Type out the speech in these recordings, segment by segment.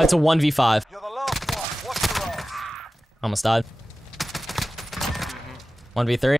Oh, it's a 1v5. You're the last one. Watch your ass. Almost died. Mm-hmm. 1v3.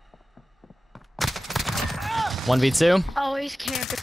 1v2. Always camping.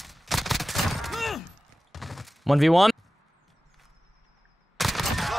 1v1.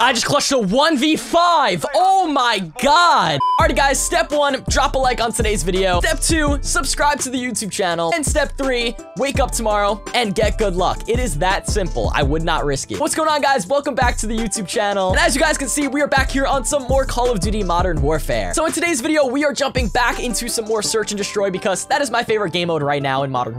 I just clutched a 1v5. Oh my god. Alrighty guys, step one, drop a like on today's video. Step two, subscribe to the YouTube channel. And step three, wake up tomorrow and get good luck. It is that simple. I would not risk it. What's going on guys? Welcome back to the YouTube channel. And as you guys can see, we are back here on some more Call of Duty Modern Warfare. So in today's video, we are jumping back into some more search and destroy because that is my favorite game mode right now in Modern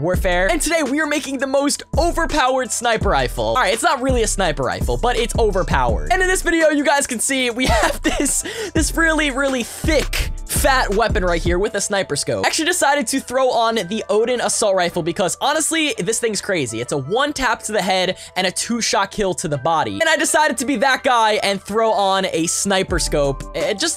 Warfare. And today we are making the most overpowered sniper rifle. All right, it's not really a sniper rifle, but it's overpowered. And in this video, you guys can see we have this, this really, really thick, fat weapon right here with a sniper scope. Actually decided to throw on the Oden assault rifle because honestly, this thing's crazy. It's a one tap to the head and a two shot kill to the body. And I decided to be that guy and throw on a sniper scope eh, just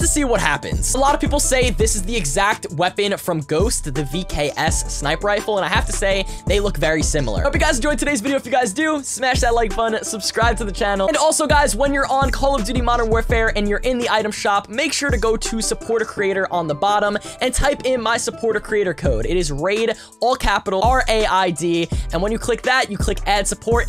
to see what happens. A lot of people say this is the exact weapon from Ghost, the VKS sniper rifle. And I have to say, they look very similar. Hope you guys enjoyed today's video. If you guys do, smash that like button, subscribe to the channel. And also guys, when you're on Call of Duty Modern Warfare and you're in the item shop, make sure to go to support a creator on the bottom and type in my supporter creator code. It is RAID, all capital, R-A-I-D. And when you click that, you click add support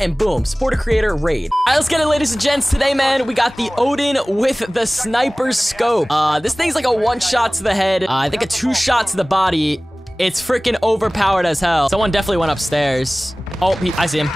and boom, supporter creator RAID. All right, let's get it, ladies and gents. Today, man, we got the Oden with the sniper scope. Uh, this thing's like a one shot to the head. Uh, I think a two shot to the body. It's freaking overpowered as hell. Someone definitely went upstairs. Oh, he, I see him.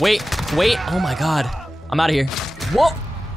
Wait, wait. Oh my God. I'm out of here. Whoa.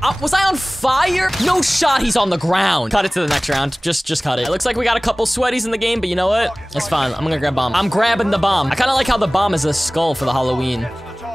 Uh, was I on fire? No shot, he's on the ground. Cut it to the next round. Just just cut it. It looks like we got a couple sweaties in the game, but you know what? It's fine. I'm gonna grab bomb. I'm grabbing the bomb. I kind of like how the bomb is a skull for the Halloween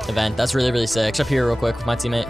event. That's really, really sick. Up here real quick with my teammate.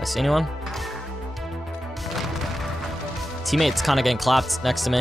I see anyone? Teammate's kind of getting clapped next to me.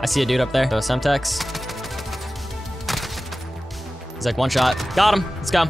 I see a dude up there. So Semtex. He's like one shot. Got him. Let's go.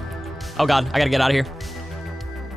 Oh god, I gotta get out of here.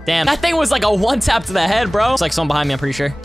Damn, that thing was like a one tap to the head, bro. It's like someone behind me, I'm pretty sure.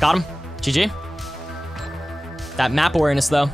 Got him. GG. That map awareness, though.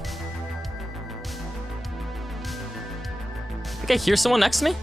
I think I hear someone next to me.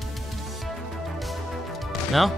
No?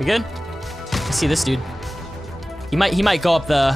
We good? I see this dude. He might he might go up the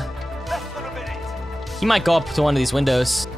he might go up to one of these windows.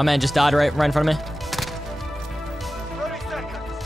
Oh man, just died right right in front of me. 30 seconds.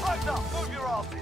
Time's up. Move your asses.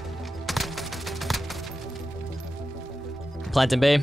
Planting B.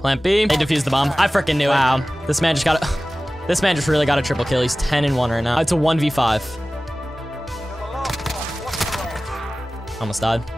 Plant B. They defused the bomb. I freaking knew. Wow. This man just got a... This man just really got a triple kill. He's 10 and 1 right now. It's a 1v5. You're the last one. Watch your ass. Almost died.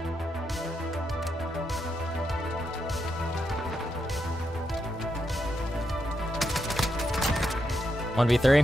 One v three.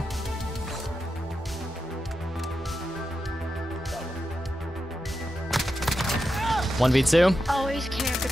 One v two. Always camping.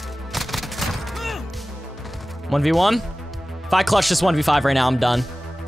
One v one. If I clutch this one v five right now, I'm done.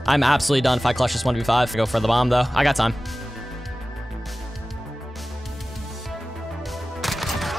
I'm absolutely done if I clutch this one v five. I Go for the bomb though. I got time.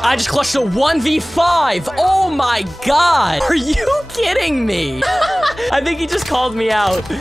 I just clutched a 1v5. Oh my god. Are you kidding me? I think he just called me out.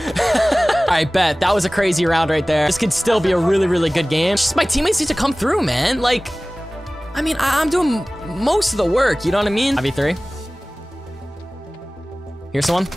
I bet. That was a crazy round right there. This could still be a really, really good game. Just my teammates need to come through, man. Like, I mean, I am doing most of the work. You know what I mean? 5v3. Here's someone.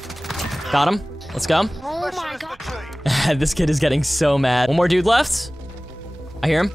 Got him. Let's go. Oh my god. this kid is getting so mad. One more dude left. I hear him.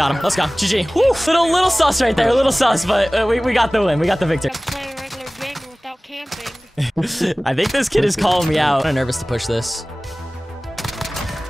Got him. Let's go. GG. Woo. Little, little sus right there. A little sus, but uh, we, we got the win. We got the victory. Play a regular game without camping. I think this kid is calling me out. I'm nervous to push this.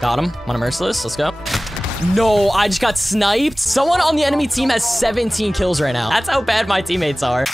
Got him. On a merciless. Let's go. No, I just got sniped. Someone on the enemy team has 17 kills right now. That's how bad my teammates are.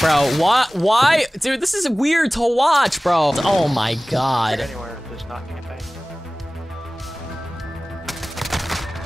Bro, why? Why? Dude, this is weird to watch, bro. Oh my god. anywhere that's not campaign.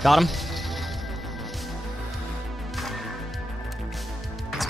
Got him.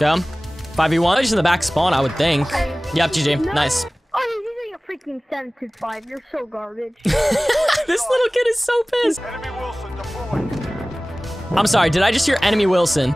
go. 5v1. Just in the back spawn, I would think. Yep, GG. No. Nice. Oh, you're doing a freaking 7 to 5. You're so garbage. Oh this little kid is so pissed. I'm sorry, did I just hear enemy Wheelson?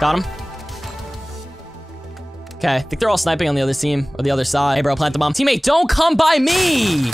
Got him. Okay, I think they're all sniping on the other team, or the other side. Hey, bro, plant the bomb. Teammate, don't come by me!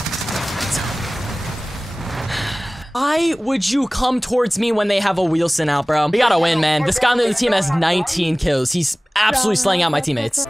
Why would you come towards me when they have a Wheelson out, bro? We gotta win, man. This guy on the other team has 19 kills. He's absolutely slaying out my teammates.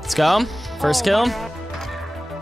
Let's go. First kill.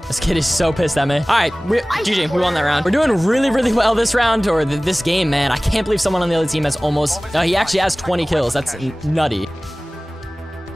This kid is so pissed at me. All right, we, GG, we won that round. We're doing really, really well this round, or th this game, man. I can't believe someone on the other team has almost, no, he actually has 20 kills. That's nutty.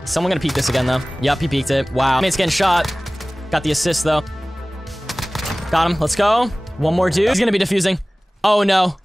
Someone gonna peek this again, though. Yup, he peeked it. Wow. Mate's getting shot. Got the assist, though. Got him. Let's go. One more dude. He's gonna be defusing. Oh, no.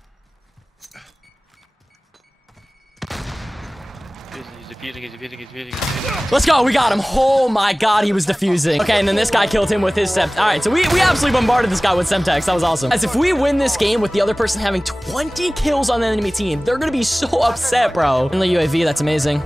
He's defusing, he's defusing, he's defusing. Let's go. We got him. Oh, my God. He was defusing. Okay, and then this guy killed him with his sept. All right, so we, we absolutely bombarded this guy with Semtex. That was awesome. As if we win this game with the other person having 20 kills on the enemy team, they're gonna be so upset, bro. In the UAV, that's amazing.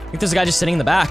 I think there's a guy just sitting in the back.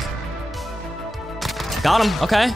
Got him. Okay.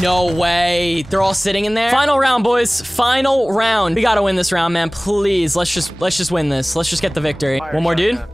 No way. They're all sitting in there. Final round, boys. Final round. We gotta win this round, man. Please. Let's just let's just win this. Let's just get the victory. One more dude.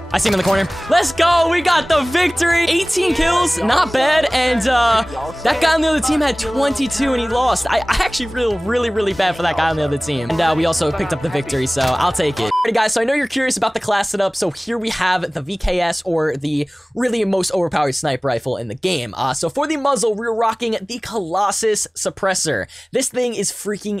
I see him in the corner. Let's go. We got the victory. 18 kills. Not bad. And uh, that guy on the other team had 22 and he lost. I, I actually feel really, really bad for that guy on the other team. And uh, we also picked up the victory, so I'll take it. Alright, guys, so I know you're curious about the class setup. So here we have the VKS or the really most overpowered sniper rifle in the game. Uh, so for the muzzle, we're rocking the Colossus Suppressor. This thing is freaking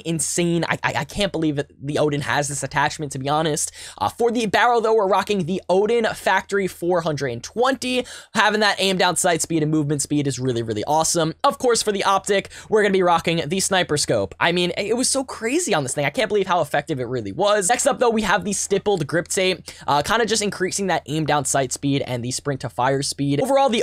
insane. I, I, I can't believe that the Oden has this attachment, to be honest. Uh, for the barrel, though, we're rocking the Oden Factory 420. Having that aim down sight speed and movement speed is really, really awesome. Of course, for the optic, we're going to be rocking the Sniper Scope. I mean, it was so crazy on this thing. I can't believe how effective it really was. Next up, though, we have the Stippled Grip Tape, uh, kind of just increasing that aim down sight speed and the sprint to fire speed. Overall, the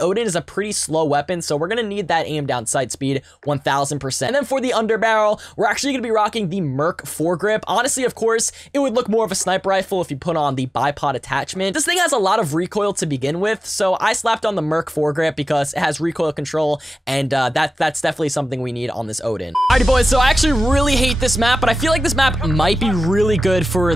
Oden is a pretty slow weapon, so we're going to need that aim down sight speed 1000%. And then for the underbarrel, we're actually going to be rocking the Merc foregrip. Honestly, of course, it would look more of a sniper rifle if you put on the bipod attachment. This thing has a lot of recoil to begin with, so I slapped on the Merc foregrip because it has recoil control, and uh, that that's definitely something we need on this Oden. Alrighty, boys, so I actually really hate this map, but I feel like this map might be really good for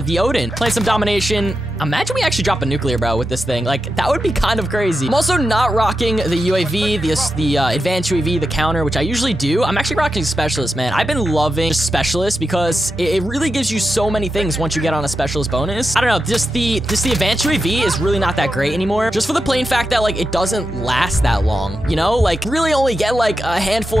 the Oden. Playing some domination. Imagine we actually drop a nuclear bro with this thing. Like, that would be kind of crazy. I'm also not rocking the UAV, the, the uh, advanced UAV, the counter, which I usually do. I'm actually rocking specialist, man. I've been loving specialist because it, it really gives you so many things once you get on a specialist bonus. I don't know, just the just the advanced UAV is really not that great anymore. Just for the plain fact that like it doesn't last that long, you know? Like really only get like a handful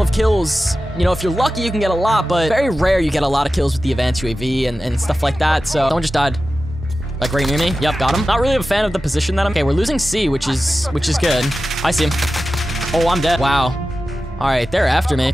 of kills you know, if you're lucky, you can get a lot, but very rare you get a lot of kills with the advanced UAV and, and stuff like that. So someone just died. Like right near me. Yep, got him. Not really a fan of the position that I'm. Okay, we're losing C, which is which is good. I see him. Oh, I'm dead. Wow. All right, they're after me.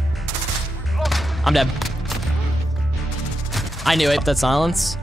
I'm dead. I knew it. That silence.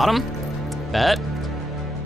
Got him. Bet.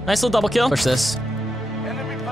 Nice little double kill. Push this. Enemy.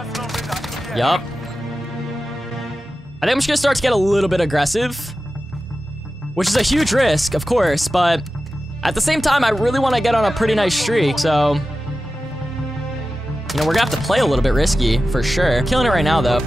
Yup. I think I'm just gonna start to get a little bit aggressive. Which is a huge risk, of course, but at the same time, I really want to get on a pretty nice streak, so... You know, we're gonna have to play a little bit risky, for sure. Killing it right now, though.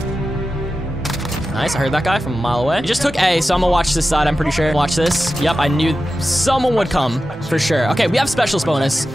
Nice, I heard that guy from a mile away. He just took A, so I'm gonna watch this side, I'm pretty sure. Watch this. Yep, I knew someone would come, for sure. Okay, we have specialist bonus,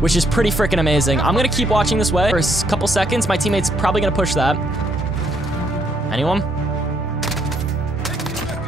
which is pretty freaking amazing. I'm gonna keep watching this way for a couple seconds. My teammate's probably gonna push that. Anyone?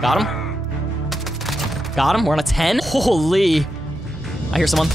Got him. Got him. We're on a 10. Holy. I hear someone.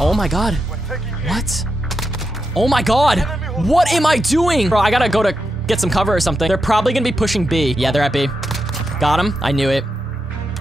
Oh my god. What? Oh my god. What am I doing? Bro, I gotta go to get some cover or something. They're probably gonna be pushing B. Yeah, they're at B. Got him. I knew it.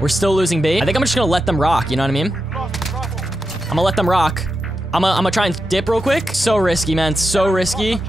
We're still losing B. I think I'm just gonna let them rock, you know what I mean? I'm gonna let them rock. I'm gonna, I'm gonna try and dip real quick. So risky, man. So risky.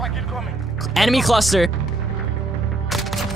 Enemy cluster.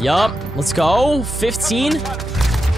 Yup. Let's go. 15.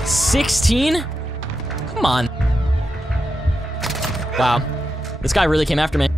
16. Come on. Wow. This guy really came after me.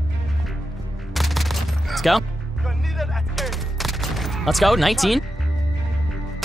Let's go. 19.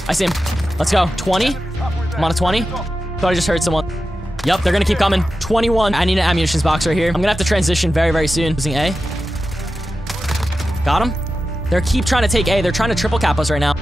I see him. Let's go. 20. I'm on a 20. Thought I just heard someone. Yep, they're gonna keep coming. 21. I need an ammunitions box right here. I'm gonna have to transition very, very soon. Using A. Got him. They're keep trying to take A. They're trying to triple cap us right now.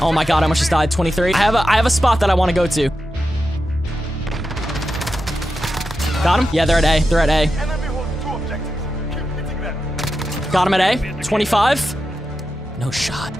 Oh my god, I almost just died. 23. I have a I have a spot that I want to go to. Got him? Yeah, they're at A. They're at A. Got him at A. 25. No shot.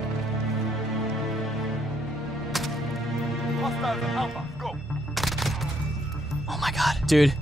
Oh my god. Dude.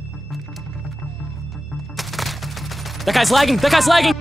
That guy's lagging. That guy's lagging.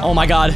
Oh my god.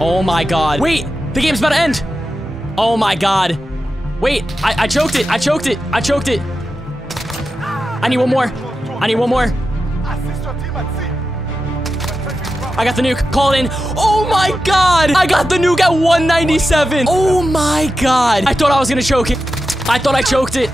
Oh my god. Wait, the game's about to end. Oh my god. Wait, I, I choked it. I choked it. I choked it. I need one more. I need one more. I got the nuke. Call in. Oh my god. I got the nuke at 197. Oh my god. I thought I was gonna choke it. I thought I choked it.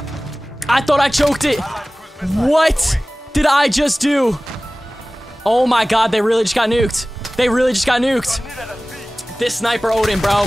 I thought I choked it. What did I just do? Oh my god, they really just got nuked. They really just got nuked. This sniper Oden, bro.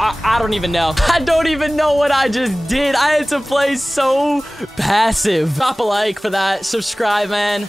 I, I don't even know. I don't even know what I just did. I had to play so passive. Drop a like for that. Subscribe, man.